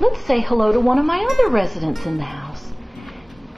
Let's say hello to one of my other residents in the house.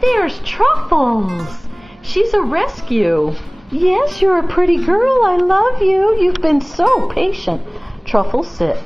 There's Truffles. She's a rescue. Yes, you're a pretty girl. I love you. You've been so patient. Truffles, sit.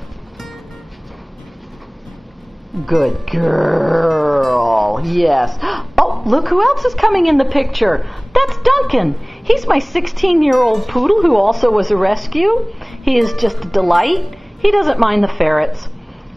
Good girl. Yes. Oh, look who else is coming in the picture. That's Duncan. He's my 16 year old poodle who also was a rescue. He is just a delight. He doesn't mind the ferrets.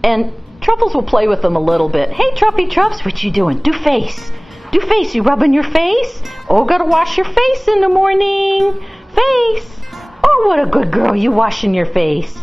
And Truffles will play with them a little bit. Hey, Truffy Truffs, what you doing? Do face. Do face. You rubbing your face? Oh, gotta wash your face in the morning. Face. Oh, what a good girl. You washing your face.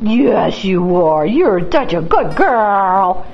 Yes, you are. You're such a good girl.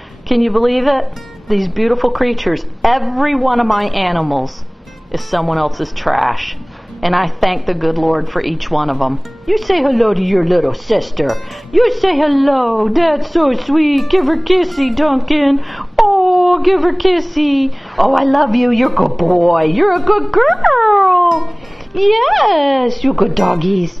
Can you believe it? These beautiful creatures, every one of my animals is someone else's trash. And I thank the good Lord for each one of them. You say hello to your little sister. You say hello. That's so sweet. Give her kissy, Duncan. Oh, give her kissy. Oh, I love you. You're a good boy. You're a good girl. Yes, you good doggies.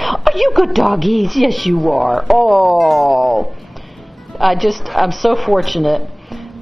Are you good doggies? Yes, you are. Oh, I just, I'm so fortunate.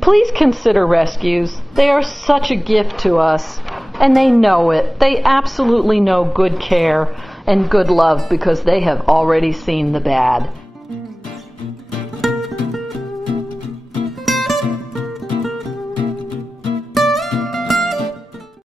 Please consider rescues. They are such a gift to us, and they know it. They absolutely know good care and good love because they have already seen the bad.